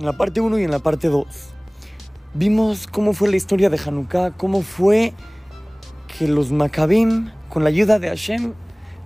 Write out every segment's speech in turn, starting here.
en la parte 1 y en la parte 2. Vimos cómo fue la historia de Hanukkah, cómo fue que los Maccabim, con la ayuda de Hashem,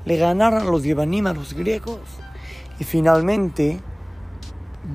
le ganaron a los Yevanim, a los griegos, y finalmente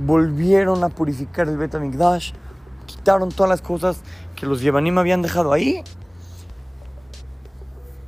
volvieron a purificar el Bet HaMikdash, quitaron todas las cosas que los Yevanim habían dejado ahí,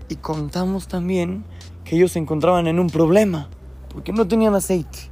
y contamos también que ellos se encontraban en un problema, porque no tenían aceite.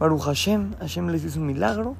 Baruch Hashem, Hashem les hizo un milagro,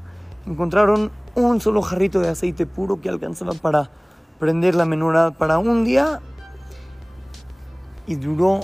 encontraron un solo jarrito de aceite puro que alcanzaba para prender la menorá para un día y duró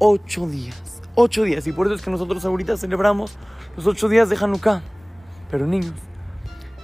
ocho días. Ocho días. Y por eso es que nosotros ahorita celebramos los ocho días de Hanukkah. Pero niños,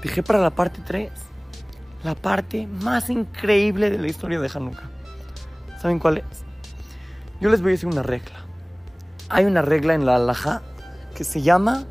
dejé para la parte 3 la parte más increíble de la historia de Hanukkah. ¿Saben cuál es? Yo les voy a decir una regla. Hay una regla en la halajá que se llama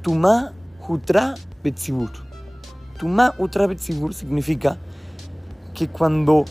Tuma Hutra Betzibur. Tuma Hutra Betzibur significa que cuando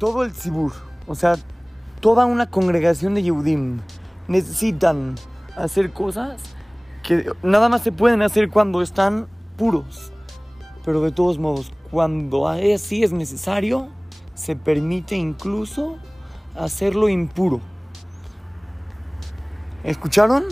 todo el Tzibur, o sea, toda una congregación de Yehudim necesitan hacer cosas que nada más se pueden hacer cuando están puros. Pero de todos modos, cuando así es necesario, se permite incluso hacerlo impuro. ¿Escucharon?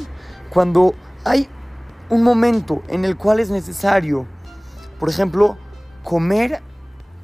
Cuando hay un momento en el cual es necesario, por ejemplo, comer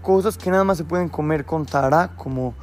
cosas que nada más se pueden comer con tara, como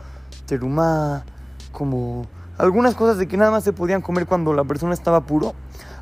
terumá, como algunas cosas de que nada más se podían comer cuando la persona estaba puro.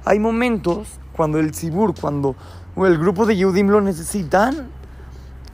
Hay momentos cuando el Sibur, cuando el grupo de Yehudim lo necesitan,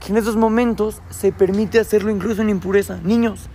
que en esos momentos se permite hacerlo incluso en impureza. Niños,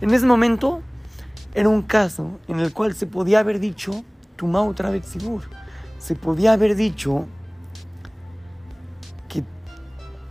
en ese momento era un caso en el cual se podía haber dicho vez Sibur. Se podía haber dicho que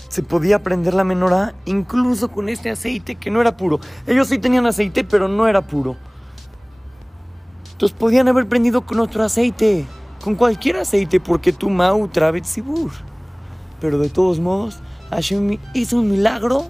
se podía prender la menorá incluso con este aceite que no era puro. Ellos sí tenían aceite, pero no era puro. Entonces podían haber prendido con otro aceite, con cualquier aceite, porque tu mau travet sibur. Pero de todos modos, Hashem hizo un milagro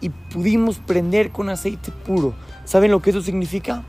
y pudimos prender con aceite puro. ¿Saben lo que eso significa?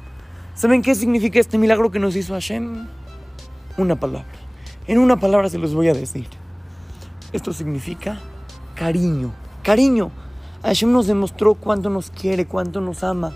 ¿Saben qué significa este milagro que nos hizo Hashem? Una palabra. En una palabra se los voy a decir. Esto significa cariño. Cariño. Hashem nos demostró cuánto nos quiere, cuánto nos ama.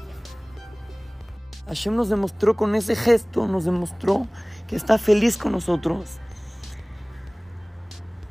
Hashem nos demostró con ese gesto, nos demostró que está feliz con nosotros.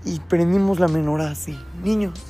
Y prendimos la menorá así. Niños,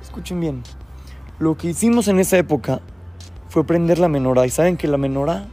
escuchen bien. Lo que hicimos en esa época fue prender la menorá. Y saben que la menorá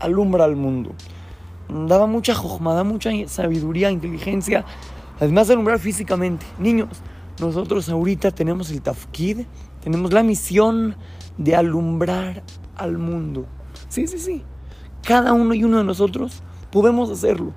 alumbra al mundo. Daba mucha jojma, mucha sabiduría, inteligencia, además de alumbrar físicamente. Niños, nosotros ahorita tenemos el tafkid, tenemos la misión de alumbrar al mundo. Sí, sí, sí. Cada uno y uno de nosotros podemos hacerlo.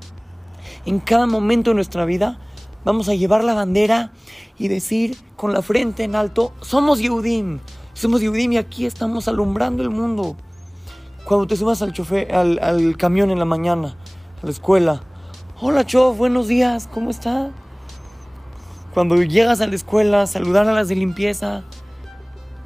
En cada momento de nuestra vida vamos a llevar la bandera y decir con la frente en alto, somos Yehudim, somos Yehudim y aquí estamos alumbrando el mundo. Cuando te subas al, chofer, al, al camión en la mañana, a la escuela, hola chof, buenos días, ¿cómo está? Cuando llegas a la escuela, saludar a las de limpieza.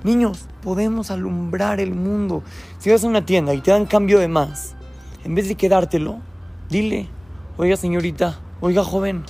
Niños, podemos alumbrar el mundo. Si vas a una tienda y te dan cambio de más, en vez de quedártelo, dile, oiga señorita, oiga joven,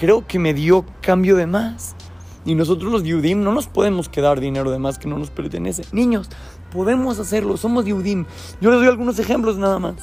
creo que me dio cambio de más. Y nosotros los Yudim no nos podemos quedar dinero de más que no nos pertenece. Niños, podemos hacerlo, somos Yudim. Yo les doy algunos ejemplos nada más.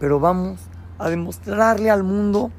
Pero vamos a demostrarle al mundo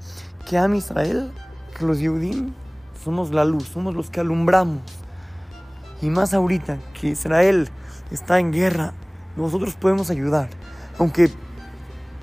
que a Israel, que los Yudim somos la luz, somos los que alumbramos. Y más ahorita que Israel está en guerra, nosotros podemos ayudar. Aunque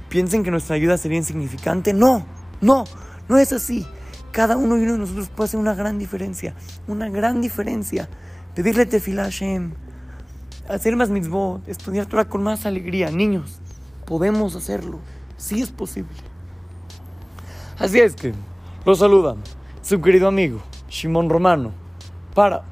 piensen que nuestra ayuda sería insignificante, no, no, no es así. Cada uno y uno de nosotros puede hacer una gran diferencia, una gran diferencia. Pedirle tefilá a Hashem, hacer más mitzvot, estudiar Torah con más alegría. Niños, podemos hacerlo, sí es posible. Así es que, los saludan su querido amigo, Shimon Romano, para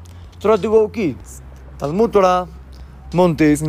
Torah Kids, Talmud Torah, Montes.